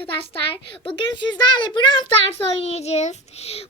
arkadaşlar. Bugün sizlerle Brawl Stars oynayacağız.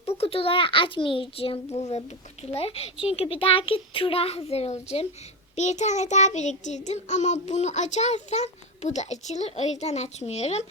Bu kutuları açmayacağım bu ve bu kutuları. Çünkü bir dahaki tura hazır olacağım. Bir tane daha biriktirdim ama bunu açarsam bu da açılır. O yüzden açmıyorum.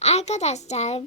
Arkadaşlar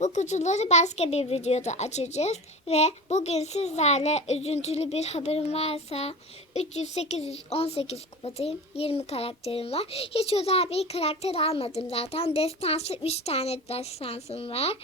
bu kutuları başka bir videoda açacağız. Ve bugün sizlerle üzüntülü bir haberim varsa 300-818 kupadayım. 20 karakterim var. Hiç özel bir karakter almadım zaten. Destansı 3 tane destansım var.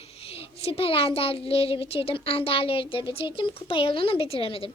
Süper enderleri bitirdim. Enderleri de bitirdim. Kupa yolunu bitiremedim.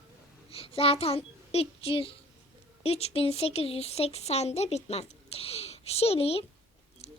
Zaten 300 3880'de bitmez. Shelly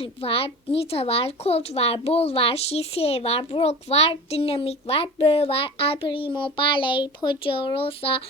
var, Nita var, Colt var, Bol var, CCA var, Brock var, Dynamic var, Bö var, Alprimo, Barley, Pojo, Rosa,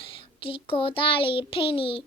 Rico, Dali, Penny,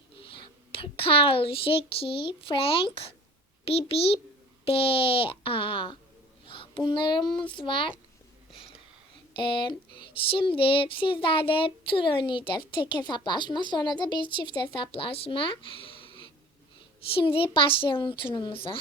Carl, Jackie, Frank, Bibi, Bea. Bunlarımız var. Ee, şimdi sizlerle tur oynayacağız. Tek hesaplaşma. Sonra da bir çift hesaplaşma. Şimdi başlayalım turumuza.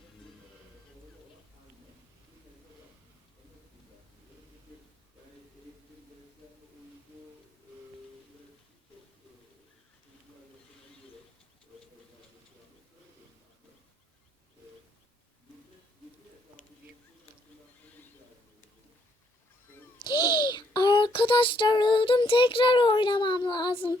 Arkadaşlar öldüm tekrar oynamam lazım.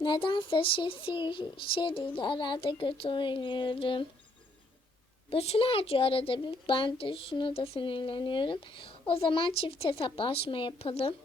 Nedense şey değil arada kötü oynuyorum. Boşuna harcıyor arada bir. Ben de şunu da sinirleniyorum. O zaman çift hesaplaşma yapalım.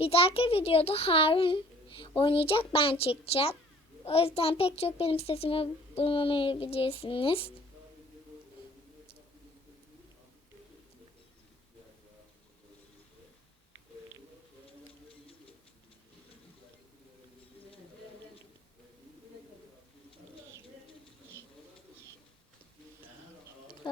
Bir dahaki videoda Harun oynayacak ben çekeceğim. O yüzden pek çok benim sesimi bulamayabilirsiniz.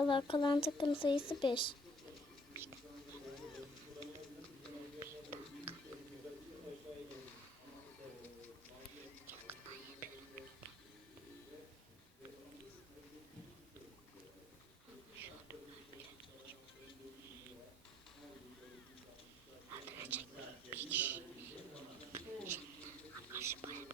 Valla kalan takım sayısı 5.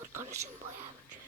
Arkadaşım bayağı hareket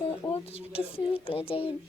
Nerede? Orada kesinlikle değil.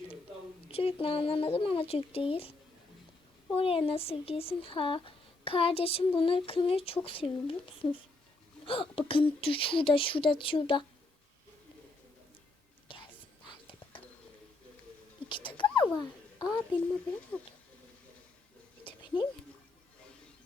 Türk mü anlamadım ama Türk değil. Oraya nasıl girsin? Ha, kardeşim bunları kırmayı çok seviyor biliyor musunuz? Bakın şurada, şurada, şurada. Gelsin nerede bakalım. İki takım mı var? Aa benim haberim oldu. Bir de benim.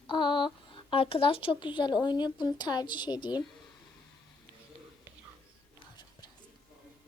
Aa arkadaş çok güzel oynuyor. Bunu tercih edeyim.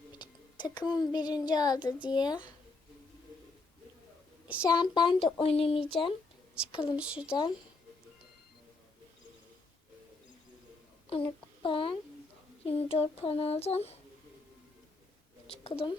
Bir de Takımım birinci aldı diye. Şu an ben de oynamayacağım. Çıkalım şuradan. Hani ben 24 puan aldım. Çıkalım.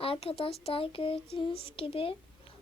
Arkadaşlar gördüğünüz gibi